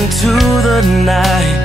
into the night,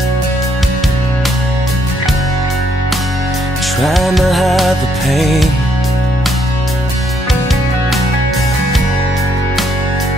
trying to hide the pain.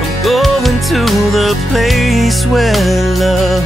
I'm going to the place where love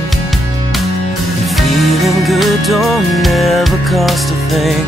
and feeling good don't never cost a thing.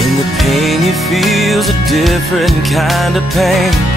And the pain you feel's a different kind of pain.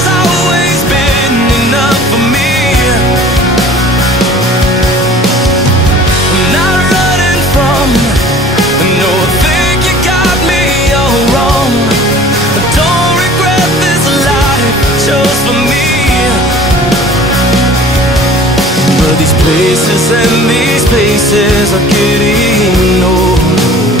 Places and these places are getting old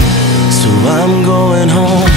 So I'm going home.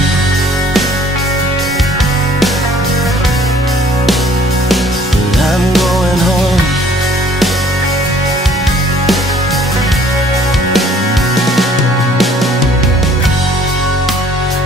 I'm going home.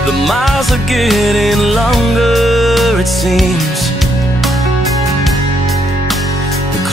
The miles are getting longer, it seems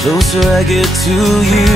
closer I get to you.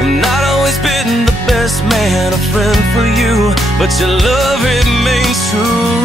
I've not always been the best man, a friend for you, but your love remains true.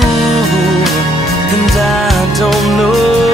And I don't know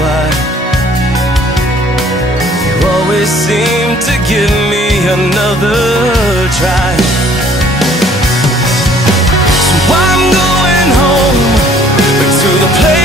why. You always seem to give me another try. So I'm going home to the place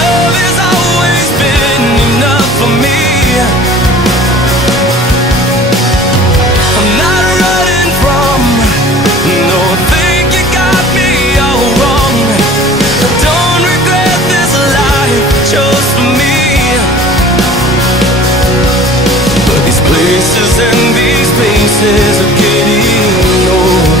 old.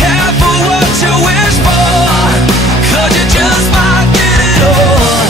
Careful what you wish you just might get it all.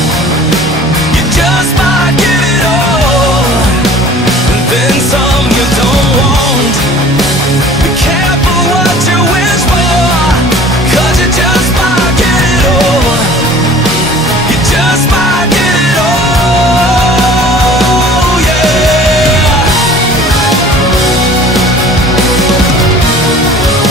You just might get it all, and then some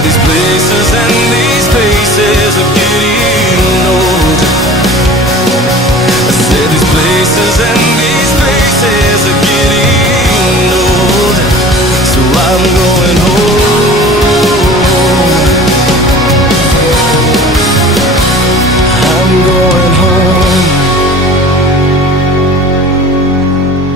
these places and these